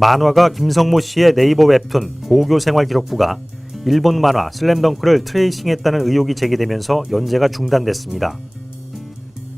만화가 김성모 씨의 네이버 웹툰 고교 생활 기록부가 일본 만화 슬램덩크를 트레이싱했다는 의혹이 제기되면서 연재가 중단됐습니다.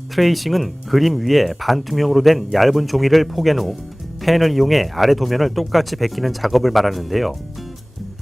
트레이싱은 그림 위에 반투명으로 된 얇은 종이를 포갠 후 펜을 이용해 아래 도면을 똑같이 베끼는 작업을 말하는데요.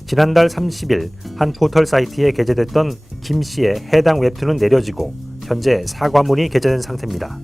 지난달 30일 한 포털 사이트에 게재됐던 김 씨의 해당 웹툰은 내려지고 현재 사과문이 게재된 상태입니다.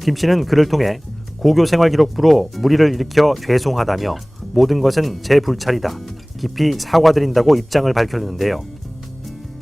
김 씨는 그를 통해 고교 생활 기록부로 무리를 일으켜 죄송하다며 모든 것은 제 불찰이다. 깊이 사과드린다고 입장을 밝혔는데요.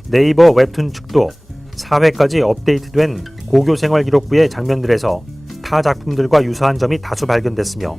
네이버 웹툰 측도 4회까지 업데이트된 고교 생활 기록부의 장면들에서 타 작품들과 유사한 점이 다수 발견됐으며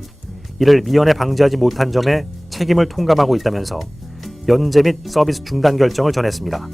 이를 미연에 방지하지 못한 점에 책임을 통감하고 있다면서 연재 및 서비스 중단 결정을 전했습니다.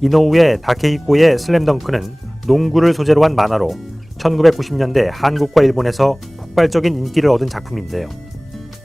이노우의 다케이코의 슬램덩크는 농구를 소재로 한 만화로 1990년대 한국과 일본에서 폭발적인 인기를 얻은 작품인데요.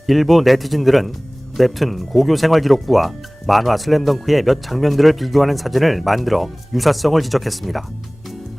일부 네티즌들은 웹툰 고교 생활 기록부와 만화 슬램덩크의 몇 장면들을 비교하는 사진을 만들어 유사성을 지적했습니다.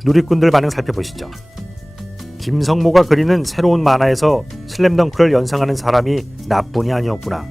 누리꾼들 반응 살펴보시죠. 김성모가 그리는 새로운 만화에서 슬램덩크를 연상하는 사람이 나뿐이 아니었구나.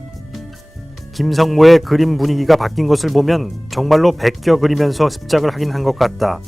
김성모의 그림 분위기가 바뀐 것을 보면 정말로 베껴 그리면서 습작을 하긴 한 것 같다.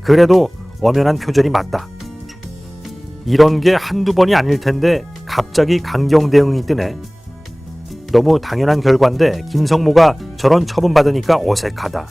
그래도 엄연한 표절이 맞다. 이런 게 한두 번이 아닐 텐데 갑자기 강경 대응이 뜨네. 너무 당연한 결과인데 김성모가 저런 처분 받으니까 어색하다.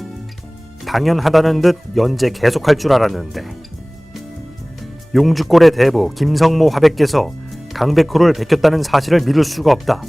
당연하다는 듯 연재 계속할 줄 알았는데. 용주골의 대부 김성모 화백께서 강백호를 베꼈다는 사실을 믿을 수가 없다.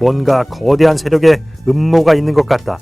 뭔가 거대한 세력의 음모가 있는 것 같다.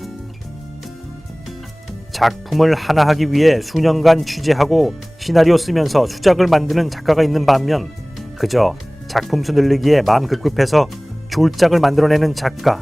작품을 하나 하기 위해 수년간 취재하고 시나리오 쓰면서 수작을 만드는 작가가 있는 반면 그저 작품 수 늘리기에 마음 급급해서 졸작을 만들어내는 작가.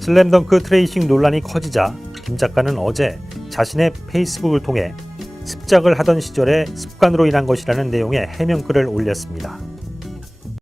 슬램덩크 트레이싱 논란이 커지자 김 작가는 어제 자신의 페이스북을 통해 습작을 하던 시절에 습관으로 인한 것이라는 내용의 해명글을 올렸습니다.